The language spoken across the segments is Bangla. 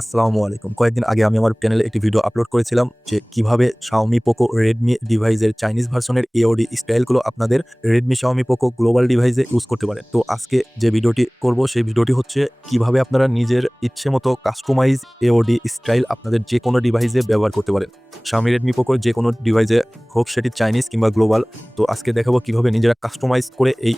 আসসালামু আলাইকুম। কয়েকদিন আগে আমি আমার চ্যানেলে একটি ভিডিও আপলোড করেছিলাম যে কীভাবে শাওমি পোকো রেডমি ডিভাইসের চাইনিজ ভার্সনের এওডি স্টাইলগুলো আপনাদের রেডমি শাওমি পোকো গ্লোবাল ডিভাইসে ইউজ করতে পারেন তো আজকে যে ভিডিওটি করব, সেই ভিডিওটি হচ্ছে কীভাবে আপনারা নিজের ইচ্ছে মতো কাস্টমাইজ এওডি স্টাইল আপনাদের যে কোনো ডিভাইসে ব্যবহার করতে পারেন। শাওমি রেডমি পোকোর যে কোনো ডিভাইসে হোক, সেটি চাইনিজ কিংবা গ্লোবাল তো আজকে দেখাবো কীভাবে নিজেরা কাস্টমাইজ করে এই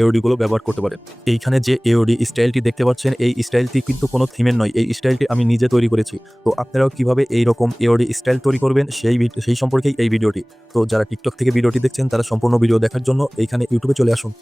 এওডিগুলো ব্যবহার করতে পারেন। এইখানে যে এওডি স্টাইলটি দেখতে পাচ্ছেন, এই স্টাইলটি কিন্তু কোনো থিমের নয়। এই স্টাইলটি আমি নিজে তৈরি করেছি। তো আপনারাও কীভাবে এই রকম এওডি স্টাইল তৈরি করবেন সেই সেই সম্পর্কেই এই ভিডিওটি। তো যারা টিকটক থেকে ভিডিওটি দেখছেন, তারা সম্পূর্ণ ভিডিও দেখার জন্য এইখানে ইউটিউবে চলে আসুন।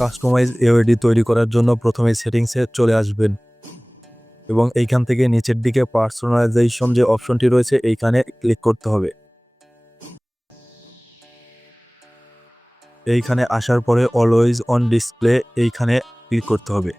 কাস্টমাইজ এওডি তৈরি করার জন্য প্রথমে সেটিংসে চলে আসবেন। এবং এইখান থেকে নিচের দিকে পার্সোনালাইজেশন যে অপশনটি রয়েছে, এইখানে ক্লিক করতে হবে। এইখানে আসার পরে অলওয়েজ অন ডিসপ্লে এইখানে ক্লিক করতে হবে।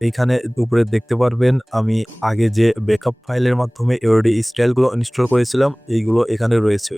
এইখানে উপরে দেখতে পারবেন, আমি আগে যে ব্যাকআপ ফাইলের মাধ্যমে এওডি স্টাইলগুলো ইনস্টল করেছিলাম, এইগুলো এখানে রয়েছে।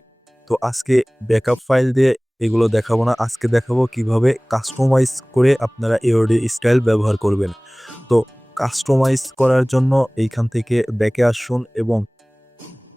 তো আজকে ব্যাকআপ ফাইল দিয়ে এগুলো দেখাবো না, আজকে দেখাবো কীভাবে কাস্টমাইজ করে আপনারা এওডি স্টাইল ব্যবহার করবেন। তো কাস্টমাইজ করার জন্য এইখান থেকে ব্যাকে আসুন এবং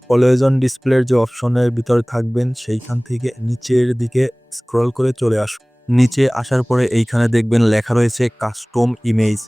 অলওয়েজ ডিসপ্লের যে অপশনের ভিতরে থাকবেন, সেইখান থেকে নিচের দিকে স্ক্রল করে চলে আসুন। নিচে আসার পরে এইখানে দেখবেন লেখা রয়েছে কাস্টম ইমেজ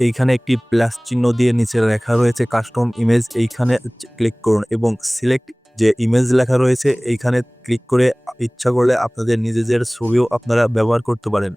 এইখানে একটি প্লাস চিহ্ন দিয়ে নিচে লেখা রয়েছে কাস্টম ইমেজ এইখানে ক্লিক করুন এবং সিলেক্ট যে ইমেজ লেখা রয়েছে, এইখানে ক্লিক করে ইচ্ছা করলে আপনাদের নিজেদের ছবিও আপনারা ব্যবহার করতে পারেন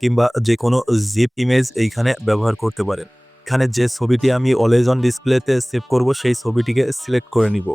কিংবা যে কোনো জিপ ইমেজ এইখানে ব্যবহার করতে পারেন। এখানে যে ছবিটি আমি অলওয়েজ অন ডিসপ্লেতে সেভ করব, সেই ছবিটিকে সিলেক্ট করে নিব।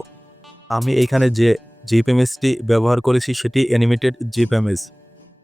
আমি এইখানে যে জিপ ইমেজটি ব্যবহার করেছি, সেটি অ্যানিমেটেড জিপ ইমেজ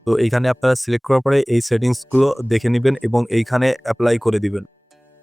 তো এইখানে আপনারা সিলেক্ট করার পরে এই সেটিংসগুলো দেখে নেবেন এবং এইখানে অ্যাপ্লাই করে দিবেন।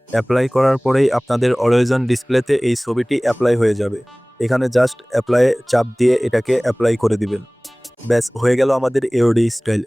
অ্যাপ্লাই করার পরেই আপনাদের অরিজন ডিসপ্লেতে এই ছবিটি অ্যাপ্লাই হয়ে যাবে। এখানে জাস্ট অ্যাপ্লাই চাপ দিয়ে এটাকে অ্যাপ্লাই করে দিবেন। ব্যাস, হয়ে গেল আমাদের এওডি স্টাইল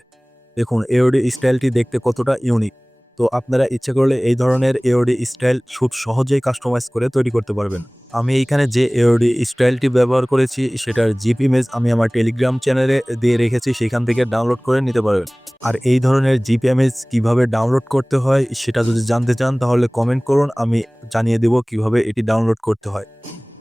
দেখুন এওডি স্টাইলটি দেখতে কতটা ইউনিক তো আপনারা ইচ্ছে করলে এই ধরনের এওডি স্টাইল খুব সহজেই কাস্টমাইজ করে তৈরি করতে পারবেন। আমি এইখানে যে এওডি স্টাইলটি ব্যবহার করেছি, সেটার জিপ ইমেজ আমি আমার টেলিগ্রাম চ্যানেলে দিয়ে রেখেছি, সেখান থেকে ডাউনলোড করে নিতে পারবেন। আর এই ধরনের জিপ ইমেজ কীভাবে ডাউনলোড করতে হয়, সেটা যদি জানতে চান, তাহলে কমেন্ট করুন, আমি জানিয়ে দেব কীভাবে এটি ডাউনলোড করতে হয়।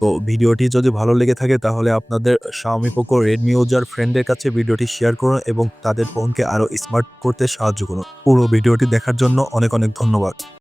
তো ভিডিওটি যদি ভালো লেগে থাকে তাহলে আপনাদের স্বামী পোকো রেডমি ইউজার ফ্রেন্ডের কাছে ভিডিওটি শেয়ার করুন এবং তাদের ফোনকে আরও স্মার্ট করতে সাহায্য করুন। পুরো ভিডিওটি দেখার জন্য অনেক অনেক ধন্যবাদ।